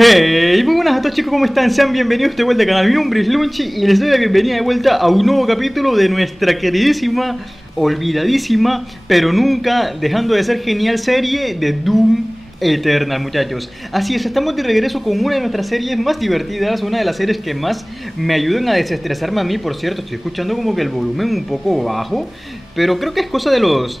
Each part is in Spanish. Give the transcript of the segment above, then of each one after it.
Hey, muy buenas a todos chicos, ¿cómo están? Sean bienvenidos de vuelta al canal, mi nombre es Lunchi y les doy la bienvenida de vuelta a un nuevo capítulo de nuestra queridísima, olvidadísima, pero nunca dejando de ser genial serie de Doom Eternal, muchachos. Así es, estamos de regreso con una de nuestras series más divertidas, una de las series que más me ayudan a desestresarme a mí, por cierto, estoy escuchando como que el volumen un poco bajo, pero creo que es cosa de los,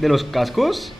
de los cascos.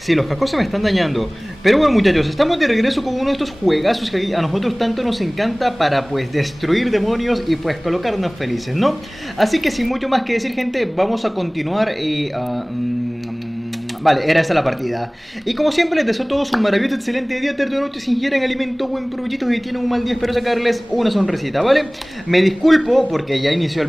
Sí, los cascos se me están dañando. Pero bueno, muchachos, estamos de regreso con uno de estos juegazos que a nosotros tanto nos encanta para pues destruir demonios y pues colocarnos felices, ¿no? Así que sin mucho más que decir, gente, vamos a continuar y... mm, vale, era esa la partida. Y como siempre, les deseo a todos un maravilloso, excelente día, tarde o noche, si ingieren alimento, buen provechito y tienen un mal día, espero sacarles una sonrisita, ¿vale? Me disculpo porque ya inició el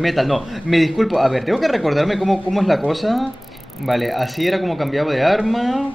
metal, no, me disculpo. A ver, tengo que recordarme cómo, cómo es la cosa. Vale, así era como cambiaba de arma.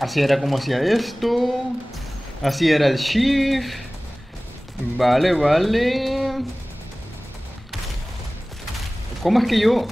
Así era como hacía esto. Así era el shift. Vale, vale. ¿Cómo es que yo...?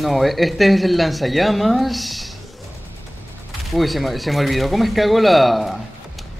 No, e- este es el lanzallamas. Uy, se me, se me olvidó. ¿Cómo es que hago la...?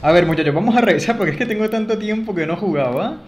A ver, muchachos, vamos a revisar porque es que tengo tanto tiempo que no jugaba.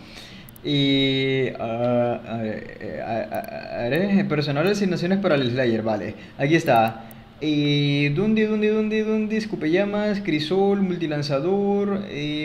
Y ah, ah, eh, ah, uh, personal asignaciones para el Slayer, vale. Aquí está. Y Dundi, Dundi, Dundi, Dundi, escupellamas, crisol, multilanzador,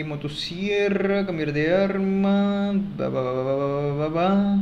motosierra, cambiar de arma, ba, ba, ba,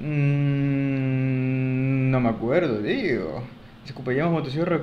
mm, no me acuerdo, tío. Escupellamas, motosierra,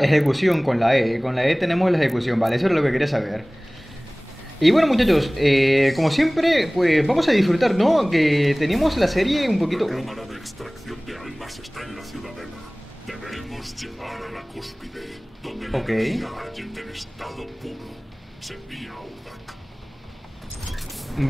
ejecución con la E. Con la E tenemos la ejecución, vale, eso es lo que quería saber. Y bueno muchachos, eh, como siempre, pues vamos a disfrutar, ¿no? Que teníamos la serie un poquito... La cámara de extracción de almas está en la ciudadela. Debemos llegar a la cúspide, donde la Ok. energía ardiente en estado puro se envía a.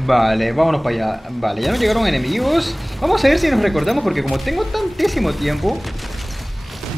Vale, vámonos para allá. Vale, ya nos llegaron enemigos. Vamos a ver si nos recordamos, porque como tengo tantísimo tiempo...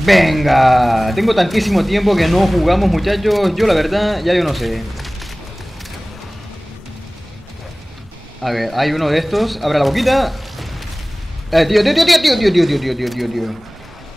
Venga, tengo tantísimo tiempo que no jugamos muchachos. Yo la verdad, ya yo no sé. A ver, hay uno de estos. Abre la boquita. Eh, tío, tío, tío, tío, tío, tío, tío, tío, tío, tío, tío.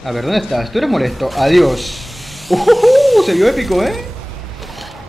A ver, ¿dónde estás? Tú eres molesto. Adiós. Uh, se vio épico, ¿eh?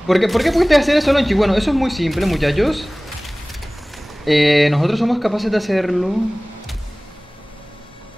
¿Por qué, ¿Por qué pudiste hacer eso, Lonchi? Bueno, eso es muy simple, muchachos. Eh, nosotros somos capaces de hacerlo.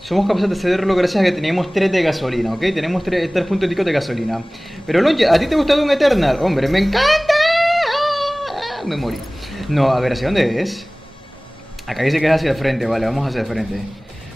Somos capaces de hacerlo gracias a que teníamos 3 de gasolina, ¿ok? Tenemos 3, puntos de gasolina. Pero Lonchi, ¿a ti te gusta un Eternal? Hombre, me encanta. Ah, Me morí. No, a ver, ¿hacia dónde es? Acá dice que es hacia el frente, vale, vamos hacia el frente.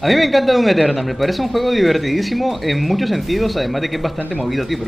A mí me encanta un Eternal, me parece un juego divertidísimo en muchos sentidos, además de que es bastante movido, tío.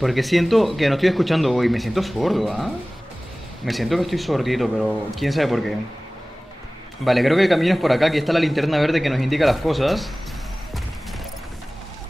Porque siento que no estoy escuchando hoy, me siento sordo, ¿ah? Me siento que estoy sordito, pero quién sabe por qué. Vale, creo que el camino es por acá, aquí está la linterna verde que nos indica las cosas.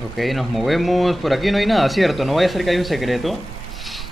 Ok, nos movemos, por aquí no hay nada, ¿cierto? No vaya a ser que haya un secreto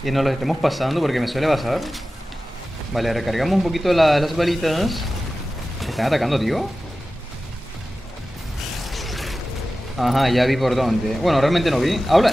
y nos lo estemos pasando porque me suele pasar. Vale, recargamos un poquito la- las balitas. ¿Me están atacando, tío? Ajá, ya vi por dónde. Bueno, realmente no vi. ¡Habla!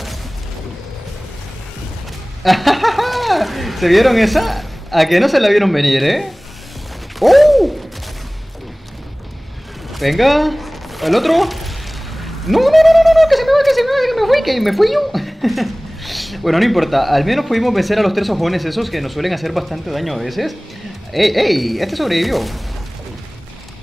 ¿Se vieron esa? A que no se la vieron venir, ¿eh? ¡Oh! Venga, el otro. No, no, no, no, no, que se me va, que se me va, que me fui, que me fui yo. bueno, no importa, al menos pudimos vencer a los tres ojones esos que nos suelen hacer bastante daño a veces. ¡Ey, ey! Este sobrevivió.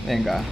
Venga.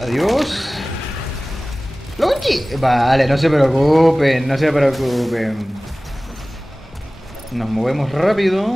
Adiós. ¡Lonchi! Vale, no se preocupen, no se preocupen. Nos movemos rápido.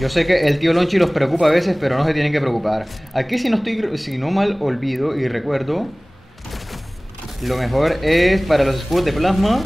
Yo sé que el tío Lonchi los preocupa a veces, pero no se tienen que preocupar. Aquí si no estoy, si no mal olvido y recuerdo, lo mejor es para los escudos de plasma.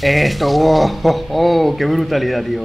Esto, oh, oh, oh, qué brutalidad, tío.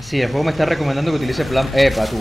Sí, el juego me está recomendando que utilice plasma. Epa, tú.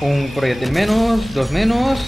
Un proyectil menos, dos menos.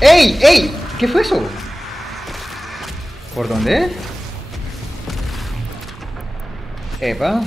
¡Ey! ¡Ey! ¿Qué fue eso? ¿Por dónde? Epa.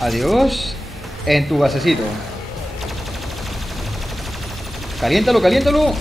Adiós. En tu basecito. Caliéntalo, caliéntalo.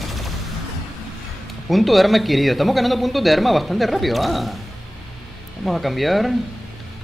Punto de arma adquirido. Estamos ganando puntos de arma bastante rápido. Ah. Vamos a cambiar.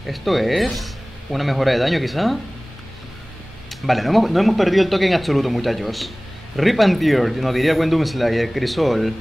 Esto es una mejora de daño quizá. Vale, no hemos, no hemos perdido el toque en absoluto, muchachos. Rip and Tear, nos diría buen Doomslayer, Crisol.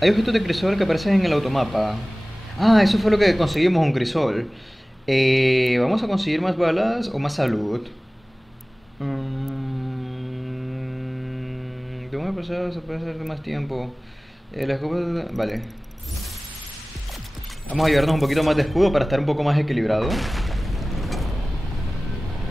Hay objetos de crisol que aparecen en el automapa. Ah, eso fue lo que conseguimos, un crisol. Eh, ¿Vamos a conseguir más balas o más salud? Mm, ¿Cómo me pasado? Se puede hacer de más tiempo. El escudo... Vale. Vamos a llevarnos un poquito más de escudo para estar un poco más equilibrado.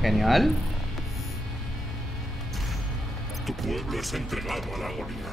Genial. Tu pueblo es entregado a la agonía.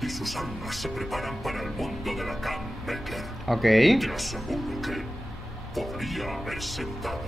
Y sus almas se preparan para el mundo de la. Ok. Te aseguro que podría haber sentado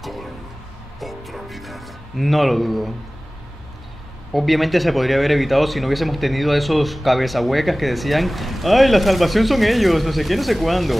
con otro líder. No lo dudo. Obviamente se podría haber evitado si no hubiésemos tenido a esos cabezahuecas que decían, ay, la salvación son ellos, no sé qué, no sé cuándo.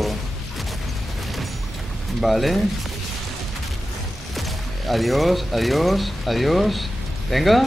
Vale. Adiós, adiós, adiós. Venga.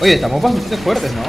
Oye, estamos bastante fuertes, ¿no?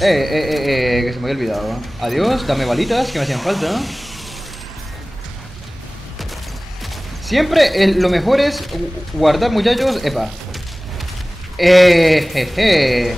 Eh, eh, eh, eh, que se me había olvidado. Adiós, dame balitas que me hacían falta. Siempre lo mejor es gu- guardar, muchachos. Epa. Eh, jeje.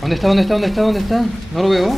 ¿Dónde está? ¿Dónde está? ¿Dónde está? ¿Dónde está? No lo veo.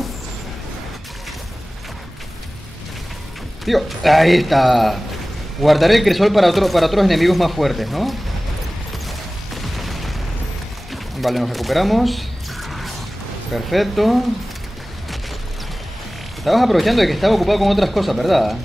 Tío, ahí está. Guardar el crisol para, otro, para otros enemigos más fuertes, ¿no? Vale, nos recuperamos. Perfecto. Estabas aprovechando de que estaba ocupado con otras cosas, ¿verdad?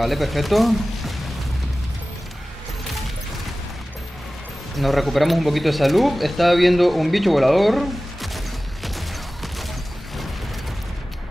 Vale, perfecto. Nos recuperamos un poquito de salud. Está viendo un bicho volador.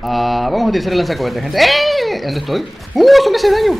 Ah, vamos a utilizar el lanzacohetes, gente. ¡Eh! ¿Dónde estoy? ¡Uh! ¡Eso me hace daño!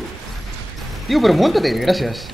Tío, pero montate, gracias.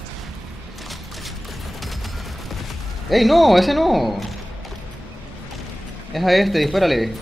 ¡Ey, no! ¡Ese no! Es a este, dispárale.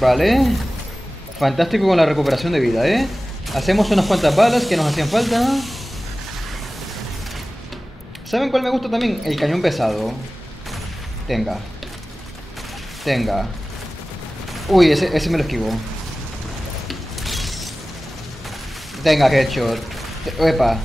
Vale. Fantástico con la recuperación de vida, ¿eh? Hacemos unas cuantas balas que nos hacían falta. ¿Saben cuál me gusta también? El cañón pesado. Tenga. Tenga. Uy, ese, ese me lo esquivo. Tenga, headshot. Epa.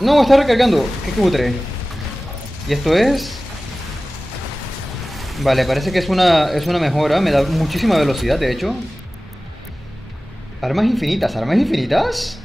No, está recargando. Qué cutre. ¿Y esto es? Vale, parece que es una, es una mejora. Me da muchísima velocidad, de hecho. Armas infinitas. ¿Armas infinitas?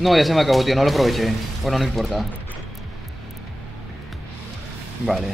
No, ya se me acabó, tío. No lo aproveché. Bueno, no importa. Vale.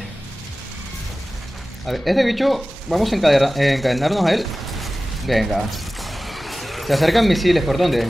A ver, este bicho... Vamos a encadena- encadenarnos a él. Venga. Se acercan misiles. ¿Por dónde?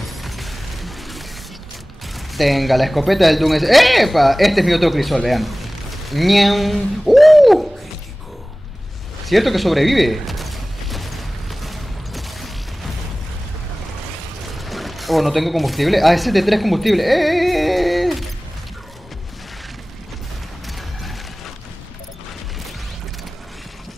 Tenga, la escopeta del Doom. ¡Epa! Este es mi otro crisol, vean. ¡Uh! Cierto que sobrevive. Oh, no tengo combustible. Ah, ese es de 3 combustible. ¡Eh, ¡Eh! eh, eh!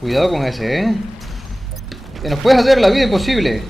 Cuidado con ese, ¿eh? Que nos puedes hacer la vida imposible.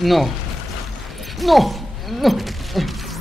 No. No. No.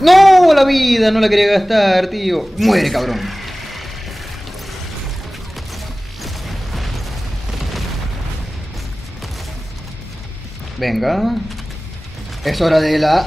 No, la vida no la quería gastar, tío. Muere, cabrón. Venga. Es hora de la...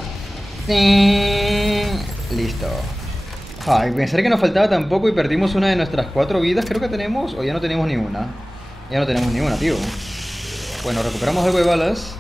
Listo. Ay, pensé que nos faltaba tampoco y perdimos una de nuestras cuatro vidas. Creo que tenemos... O ya no tenemos ni una. Ya no tenemos ni una, tío. Bueno, recuperamos algo de balas.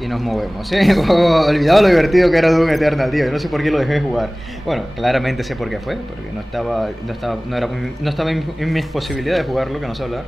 Y nos movemos, ¿eh? Olvidaba lo divertido que era Doom Eternal, tío. Yo no sé por qué lo dejé de jugar. Bueno, claramente sé por qué fue. Porque no estaba... No estaba, no era, no estaba en, mis posibilidades de jugarlo, que no sé hablar.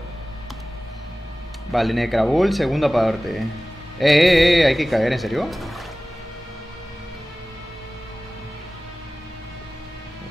Vale, Necraball, segunda parte. Eh, eh, eh, hay que caer, ¿en serio?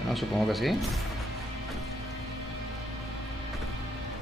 Bueno, supongo que sí.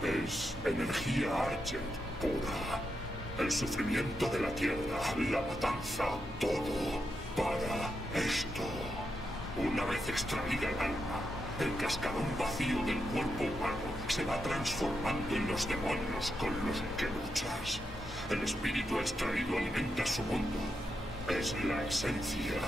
Es energía Argent pura. El sufrimiento de la tierra, la matanza, todo para esto. Una vez extraída el alma, el cascarón vacío del cuerpo humano se va transformando en los demonios con los que luchas. El espíritu extraído alimenta su mundo. Es la esencia.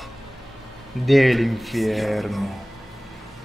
Del infierno.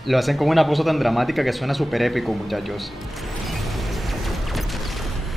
Lo hacen con una pose tan dramática que suena súper épico, muchachos.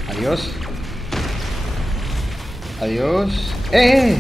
Adiós. Adiós. ¡Eh!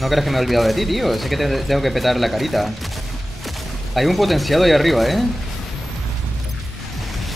No creas que me he olvidado de ti, tío. Sé que te tengo que petar la carita. Hay un potenciado ahí arriba, ¿eh?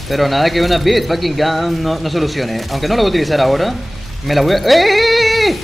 Pero nada que una bit fucking gun no, no solucione. Aunque no la voy a utilizar ahora, me la voy a... ¡Eh!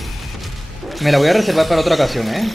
Me la voy a reservar para otra ocasión, ¿eh?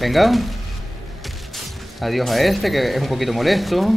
Venga. Adiós a este, que es un poquito molesto.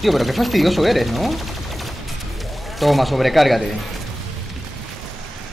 Tío, pero qué fastidioso eres, ¿no? Toma, sobrecárgate.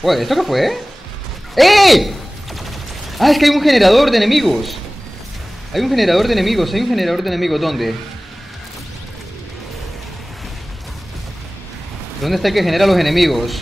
Uy, ¿esto qué fue? ¡Eh! Ah, es que hay un generador de enemigos. Hay un generador de enemigos, hay un generador de enemigos. ¿Dónde? ¿Dónde está el que genera los enemigos?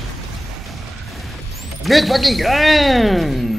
¡Get fucking grand!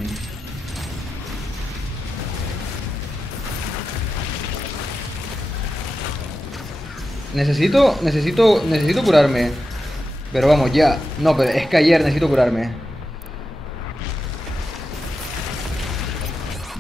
Necesito, necesito, necesito curarme. Pero vamos, ya. No, pero es que ayer necesito curarme.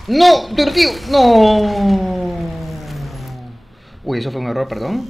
¡No! ¡Divertido! ¡No! Uy, eso fue un error, perdón.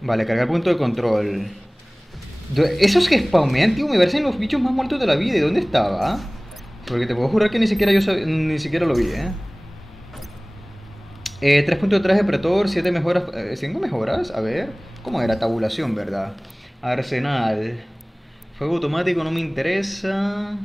Vale, cargar punto de control. Esos que spawmean, tío, me parecen los bichos más muertos de la vida. ¿Y dónde estaba? Porque te puedo jurar que ni siquiera yo ni siquiera lo vi, ¿eh? Eh, 3.3 de Pretor, 7 mejoras, eh, 5 mejoras, a ver, ¿cómo era? Tabulación, ¿verdad? Arsenal, fuego automático no me interesa,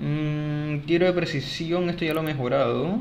mm, tiro de precisión, esto ya lo he mejorado,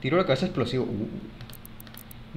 tiro de cabeza explosivo, uh.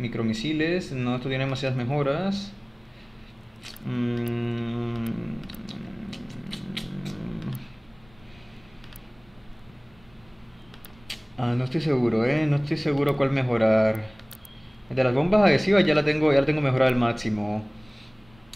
micromisiles, no, esto tiene demasiadas mejoras, mm, Ah, no estoy seguro, eh. No estoy seguro cuál mejorar. El de las bombas agresivas ya la tengo, ya la tengo mejorada al máximo.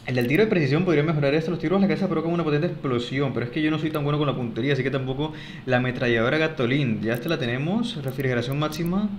El del tiro de precisión podría mejorar esto. Los tiros a la cabeza provocan una potente explosión. Pero es que yo no soy tan bueno con la puntería, así que tampoco la ametralladora Gatolín. Ya esta la tenemos. Refrigeración máxima.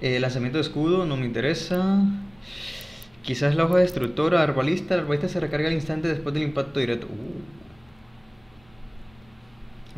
Eh, lanzamiento de escudo, no me interesa. Quizás la hoja destructora, arbalista. La arbalista se recarga al instante después del impacto directo. Uh.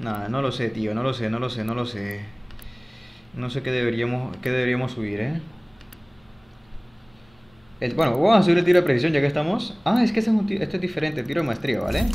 Nada, no lo sé, tío. No lo sé, no lo sé, no lo sé. No sé qué deberíamos, qué deberíamos subir, ¿eh? bueno, vamos a subir el tiro de precisión ya que estamos. Ah, es que este es, este es diferente, tiro de maestría, ¿vale?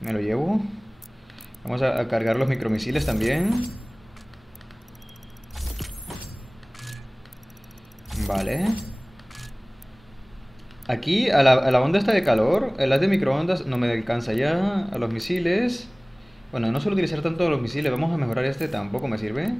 Me lo llevo. Vamos a, cargar los micromisiles también. Vale. Aquí, a la, a la onda esta de calor, el haz de microondas no me alcanza ya. A los misiles. Bueno, no suelo utilizar tanto los misiles. Vamos a mejorar este, tampoco me sirve.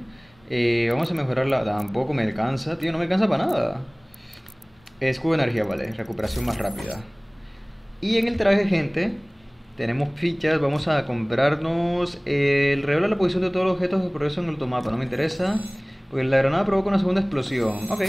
Eh, vamos a mejorarla. Tampoco me alcanza, tío, no me alcanza para nada. Escudo de energía, vale. Recuperación más rápida. Y en el traje, gente, tenemos fichas. Vamos a comprarnos. el revela la posición de todos los objetos de progreso en el automapa. No me interesa. Porque la granada provoca una segunda explosión. Ok.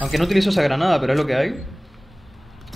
Aunque no utilizo esa granada, pero es lo que hay.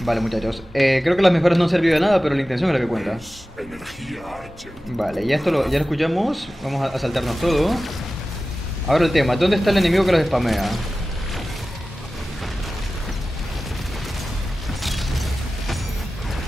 Vale, muchachos. Eh, creo que las mejoras no han servido de nada, pero la intención es la que cuenta. Vale, ya esto lo, ya lo escuchamos. Vamos a saltarnos todo. Ahora el tema, ¿dónde está el enemigo que los spamea?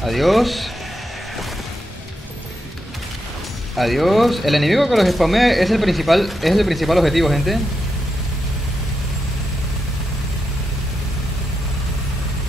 Adiós. Adiós. El enemigo que los spamea es el principal, es el principal objetivo, gente.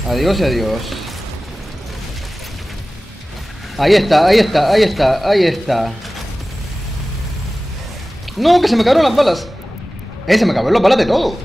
Adiós y adiós. Ahí está, ahí está, ahí está, ahí está. No, que se me cayeron las balas. ¡Eh! Se me acabó los balas de todo.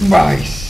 Vais.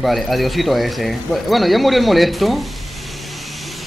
Vale, adiosito a ese. Bueno, ya murió el molesto.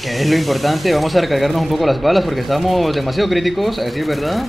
Que es lo importante. Vamos a recargarnos un poco las balas porque estamos demasiado críticos, a decir verdad.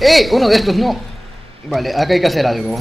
¡Eh! Uno de estos, no. Vale, acá hay que hacer algo.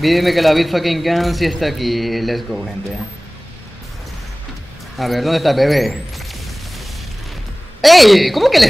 Dime que la Bit fucking Gun sí está aquí. Let's go, gente. A ver, ¿dónde está el bebé? ¡Ey! ¿Cómo que le...?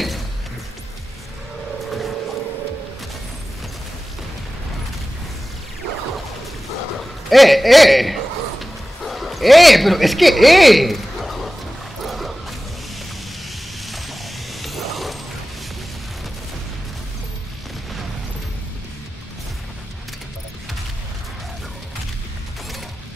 ¡Eh! ¡Eh! ¡Eh! Pero es que... ¡Eh!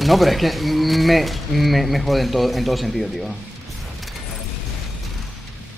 No, pero es que me, me, me jode en todo, en todo sentido, tío.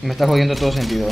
Me está jodiendo en todo sentido.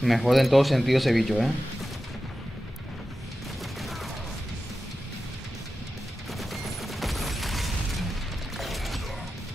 Me jode en todo sentido ese bicho, eh.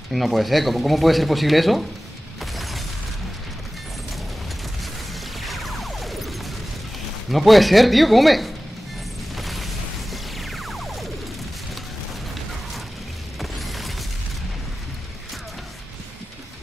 No puede ser, ¿cómo, cómo puede ser posible eso? No puede ser, tío, ¿cómo me...?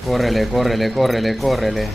Córrele, córrele, córrele, córrele.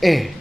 Eh.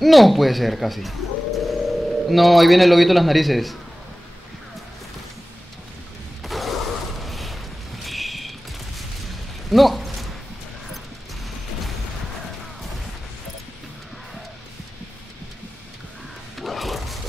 No puede ser, casi. No, ahí viene el lobito de las narices. No.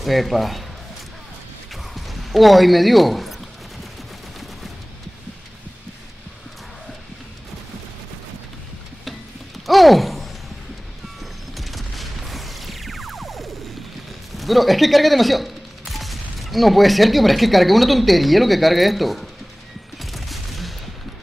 Epa. ¡Uy, me dio! Es que carga demasiado. No puede ser, tío, pero es que carga una tontería lo que carga esto.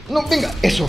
No, venga, eso.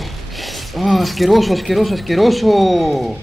Ah, asqueroso, asqueroso, asqueroso.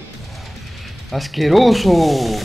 Asqueroso.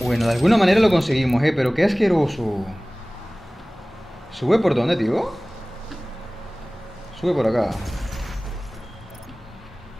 Bueno, de alguna manera lo conseguimos, eh, pero qué asqueroso. ¿Sube por dónde, tío? Sube por acá.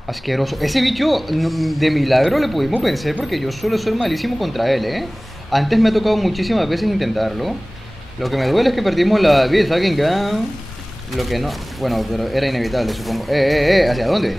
Asqueroso. Ese bicho, de milagro le pudimos vencer porque yo suelo ser malísimo contra él, ¿eh? Antes me ha tocado muchísimas veces intentarlo. Lo que me duele es que perdimos la vida alguien Lo que no... Bueno, pero era inevitable, supongo. ¡Eh, eh, eh! ¿Hacia dónde?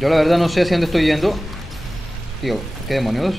Yo la verdad no sé hacia dónde estoy yendo. Tío, ¿qué demonios?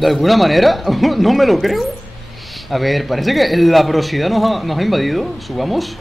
De alguna manera, no me lo creo. A ver, parece que la velocidad nos ha, nos ha invadido. Subamos.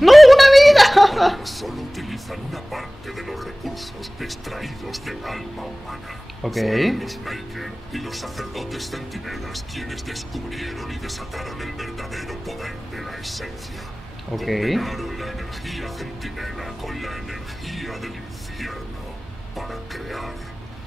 ¡No! ¡Una vida! Solo utilizan una parte de los recursos extraídos del alma humana. Ok. los Maker y los sacerdotes centinelas quienes descubrieron y desataron el verdadero poder de la esencia. Ok. Combinaron la energía centinela con la energía del infierno para crear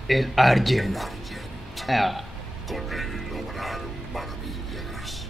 el Argent. Ah. Con él lograron maravillas,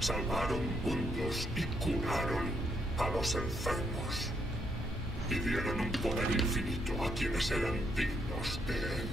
salvaron mundos y curaron a los enfermos. Y dieron un poder infinito a quienes eran dignos de él.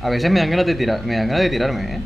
A veces me dan ganas de tirar, me dan ganas de tirarme, ¿eh?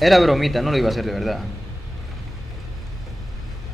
Era bromita, no lo iba a hacer de verdad.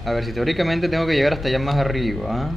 A ver, si teóricamente tengo que llegar hasta allá más arriba.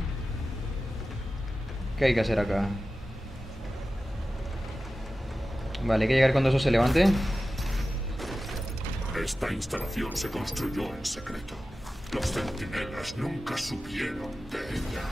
¿Qué hay que hacer acá? Vale, hay que llegar cuando eso se levante. Esta instalación se construyó en secreto. Los centinelas nunca subieron de ella.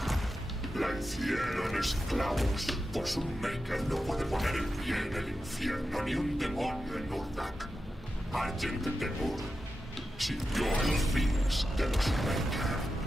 La hicieron esclavos, pues un Maker no puede poner el pie en el infierno ni un demonio en Urdak.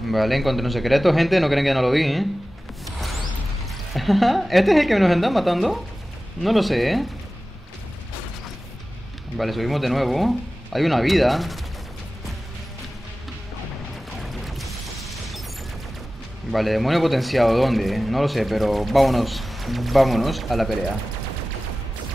Vale, encontré un secreto, gente, no creen que no lo vi, ¿eh? ¿Este es el que nos anda matando? No lo sé, ¿eh? Vale, subimos de nuevo. Hay una vida. Vale, demonio potenciado, ¿dónde? No lo sé, pero vámonos, vámonos a la pelea.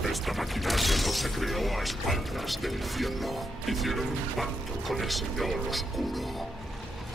Esta maquinaria se creó a espaldas del infierno. Hicieron un pacto con el Señor Oscuro.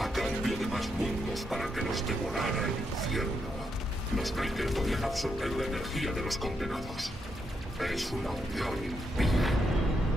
A cambio de más mundos para que los devorara el infierno. Los Maker podían absorber la energía de los condenados. Es una unión impía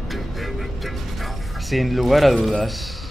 que debe terminar. Sin lugar a dudas.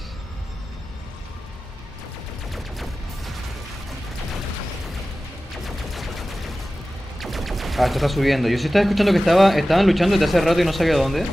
Ah, esto está subiendo. Yo sí estaba escuchando que estaba, estaban luchando desde hace rato y no sabía dónde.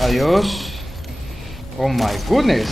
Adiós. Oh my goodness.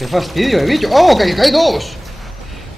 Qué fastidio de bicho. ¡Oh, que hay dos!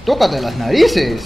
¡Tócate las narices!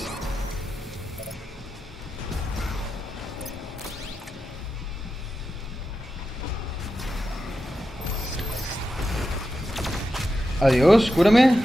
Adiós, cúrame.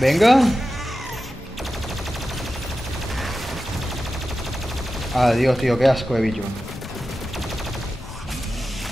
Venga. Adiós, tío, qué asco de bicho.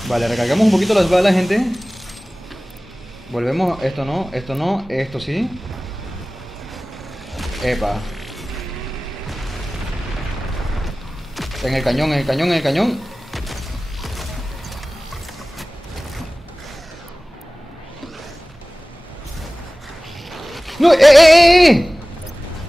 Vale, recargamos un poquito las balas, gente. Volvemos, esto no, esto no, esto sí. Epa. En el cañón, en el cañón, en el cañón. ¡No! ¡Eh, eh, eh! eh!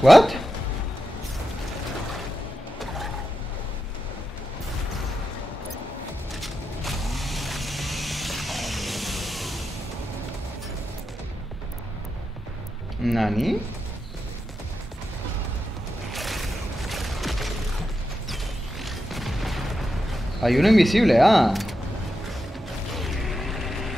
¿What? Hay uno invisible, ah.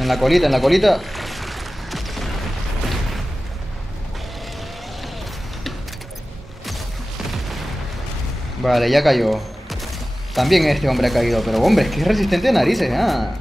En la colita, en la colita. Vale, ya cayó. También este hombre ha caído, pero hombre, es que es resistente a narices, ah.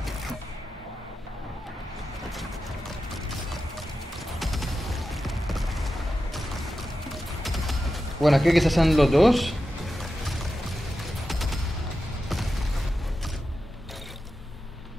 Bueno, aquí quizás sean los dos.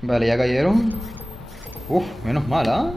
Vale, ya cayeron. Uf, menos mal, ¿ah?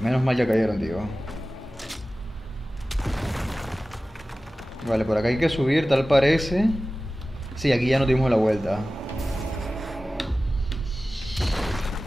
Menos mal ya cayeron, tío. Vale, por acá hay que subir, tal parece. Sí, aquí ya no dimos la vuelta.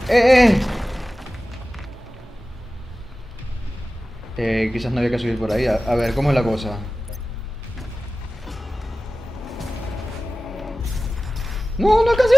¡Eh, eh! Eh, quizás no había que subir por ahí. A, ver, ¿cómo es la cosa? ¡No, no alcancé!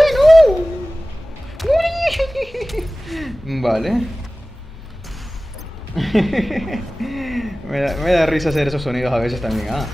¡No! Vale. me, da, me, da, risa hacer esos sonidos a veces también. Ah.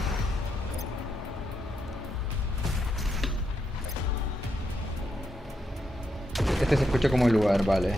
Este se escucha como el lugar, vale.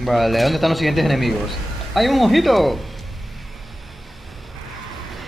Vale, ¿dónde están los siguientes enemigos? ¡Hay un ojito!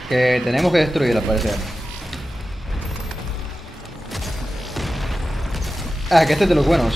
Que tenemos que destruir, al parecer. Ah, que este es de los buenos.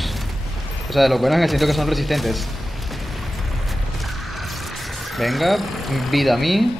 O sea, de los buenos en el sentido que son resistentes. Venga, vida a mí.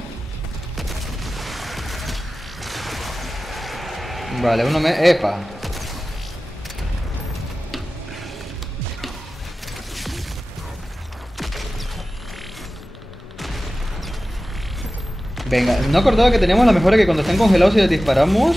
Vale, uno me... ¡Epa! Venga, no acordaba que teníamos la mejora que cuando están congelados y les disparamos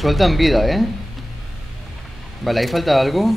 Sueltan vida, ¿eh? Vale, ahí falta algo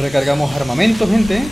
Recargamos armamento, gente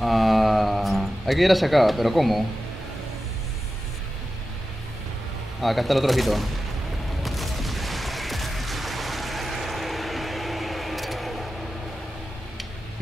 Ah, hay que ir hacia acá, pero ¿cómo? Ah, acá está el otro ojito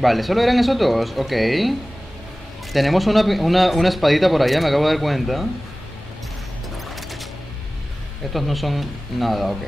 Vale, solo eran esos dos, ok. Tenemos una, una, espadita por allá, me acabo de dar cuenta. Estos no son nada, ok.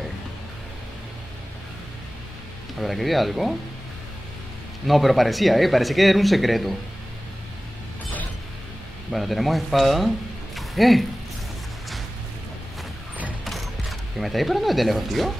A ver, aquí había algo. No, pero parecía, ¿eh? Parecía que era un secreto. Bueno, tenemos espada. ¡Eh! ¿Que me está disparando desde lejos, tío?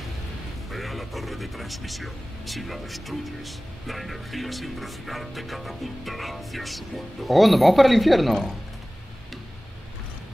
Ve a la torre de transmisión. Si la destruyes, la energía sin refinar te catapultará hacia su mundo. Oh, nos vamos para el infierno.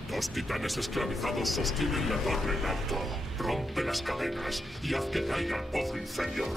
Los titanes esclavizados sostienen la torre en alto. Rompe las cadenas y haz que caiga al pozo inferior.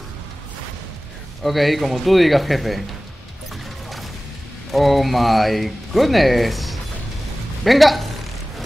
Ok, como tú digas, jefe. Oh my goodness. Venga.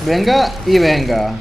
Venga y venga.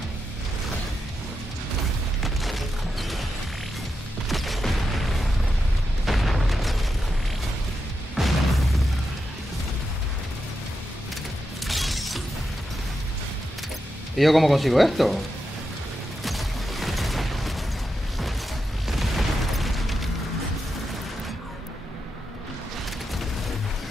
¿Y yo cómo consigo esto?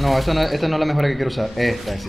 No, esto no, esta no es la mejor que quiero usar. Esta sí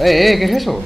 ¡Eh, eh! ¿Qué es eso?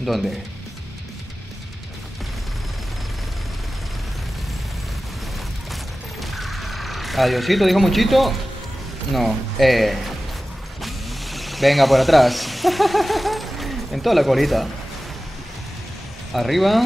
¿Dónde? Adiosito, dijo Muchito. No, eh. Venga, por atrás. en toda la colita. Arriba.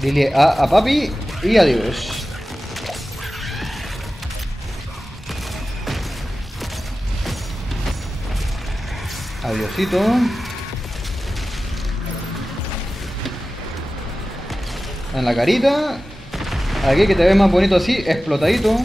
Dile a, a papi y adiós. Adiosito. En la carita. Aquí que te ves más bonito así, explotadito.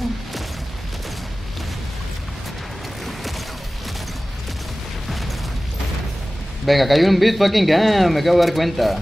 Venga, cayó un beat fucking game, me acabo de dar cuenta.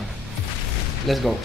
Let's go.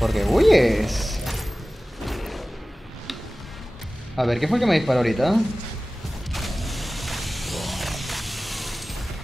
Porque huyes. A ver, ¿qué fue el que me disparó ahorita?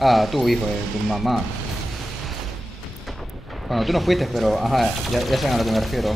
Ah, tú, hijo de tu mamá. Bueno, tú no fuiste, pero... Ajá, ya, ya saben a lo que me refiero.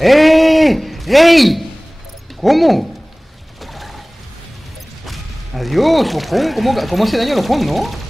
¡Eh! ¡Ey! ¿Cómo? Adiós, ojón. ¿Cómo, cómo hace daño el ojón, no?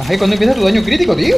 Ajá, ¿y cuándo empieza tu daño crítico, tío?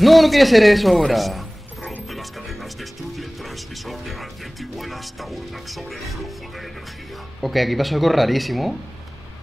No, no quería hacer eso ahora. Rompe las cadenas, destruye el transmisor de Argent y vuela hasta Urnak sobre el flujo de energía. Ok, aquí pasó algo rarísimo.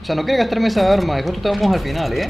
O sea, no quería gastarme esa arma, y justo estábamos al final, ¿eh?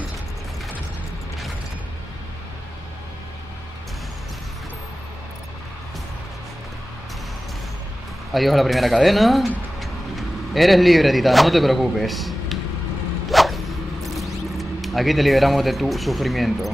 Adiós a la primera cadena. Eres libre, Titán, no te preocupes. Aquí te liberamos de tu sufrimiento.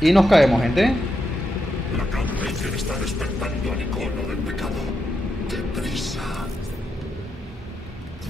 Y nos caemos, gente. La está despertando al icono del pecado. ¡Deprisa!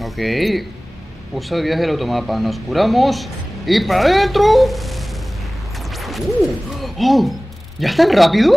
Ok. Usa el viaje del automapa. Nos curamos. ¡Y para adentro! Uh. ¡Oh! ¿Ya es tan rápido?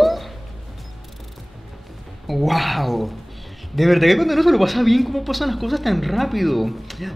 ¡Wow! De verdad que cuando uno se lo pasa bien, ¿cómo pasan las cosas tan rápido?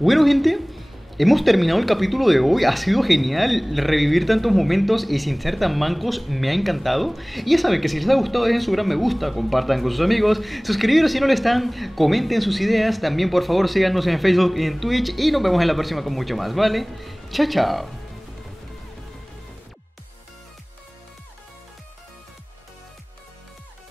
Bueno, gente, hemos terminado el capítulo de hoy. Ha sido genial revivir tantos momentos y sin ser tan mancos, me ha encantado. Y ya saben que si les ha gustado, dejen su gran me gusta, compartan con sus amigos, suscribiros si no lo están, comenten sus ideas. También, por favor, síganos en Facebook y en Twitch. Y nos vemos en la próxima con mucho más, ¿vale? Chao, chao.